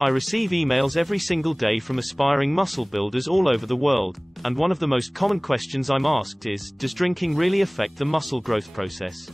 I receive emails every single day from aspiring muscle builders all over the world, and one of the most common questions I'm asked is, does drinking really affect the muscle growth process?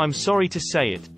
I'm sorry to say it.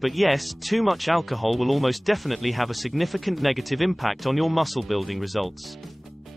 But yes, too much alcohol will almost definitely have a significant negative impact on your muscle building results.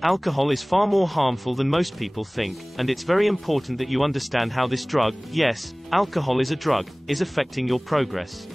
Alcohol is far more harmful than most people think, and it's very important that you understand how this drug, yes, alcohol is a drug, is affecting your progress.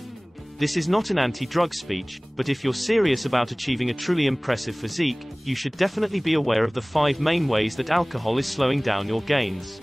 This is not an anti-drug speech, but if you're serious about achieving a truly impressive physique, you should definitely be aware of the five main ways that alcohol is slowing down your gains.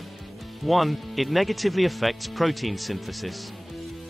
1. It negatively affects protein synthesis.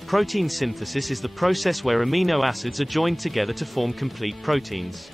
Protein synthesis is the process where amino acids are joined together to form complete proteins.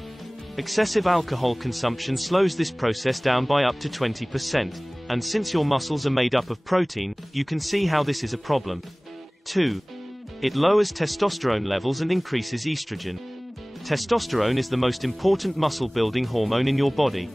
Excessive alcohol consumption slows this process down by up to 20%, and since your muscles are made up of protein, you can see how this is a problem. 2. It lowers testosterone levels and increases estrogen. Testosterone is the most important muscle-building hormone in your body.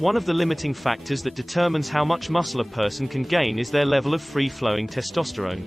One of the limiting factors that determines how much muscle a person can gain is their level of free-flowing testosterone.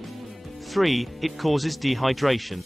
3. It causes dehydration.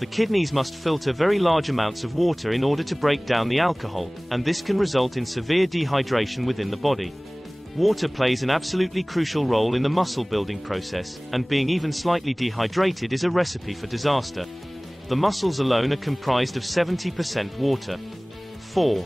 The kidneys must filter very large amounts of water in order to break down the alcohol, and this can result in severe dehydration within the body. Water plays an absolutely crucial role in the muscle building process, and being even slightly dehydrated is a recipe for disaster. The muscles alone are comprised of 70% water. 4.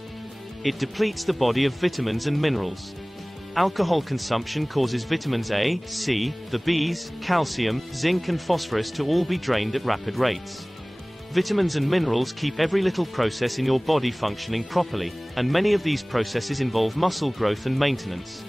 It depletes the body of vitamins and minerals. Alcohol consumption causes vitamins A, C, the Bs, calcium, zinc and phosphorus to all be drained at rapid rates. Vitamins and minerals keep every little process in your body functioning properly, and many of these processes involve muscle growth and maintenance.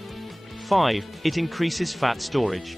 5. It increases fat storage.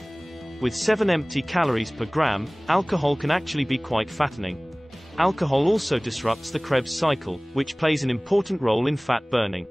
With 7 empty calories per gram, alcohol can actually be quite fattening. Alcohol also disrupts the Krebs cycle, which plays an important role in fat burning.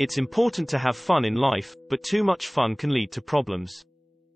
It's important to have fun in life, but too much fun can lead to problems.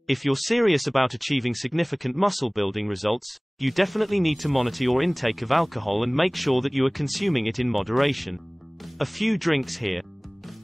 If you're serious about achieving significant muscle building results, you definitely need to monitor your intake of alcohol and make sure that you are consuming it in moderation. A few drinks here,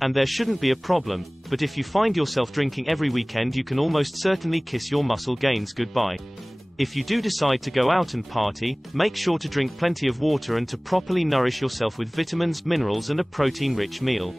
and there shouldn't be a problem, but if you find yourself drinking every weekend you can almost certainly kiss your muscle gains goodbye. If you do decide to go out and party, make sure to drink plenty of water and to properly nourish yourself with vitamins, minerals and a protein-rich meal.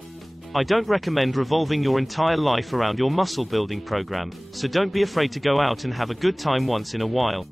I don't recommend revolving your entire life around your muscle building program, so don't be afraid to go out and have a good time once in a while.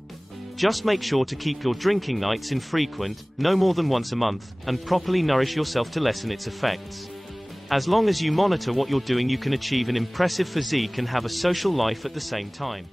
Just make sure to keep your drinking nights infrequent, no more than once a month, and properly nourish yourself to lessen its effects. As long as you monitor what you're doing you can achieve an impressive physique and have a social life at the same time.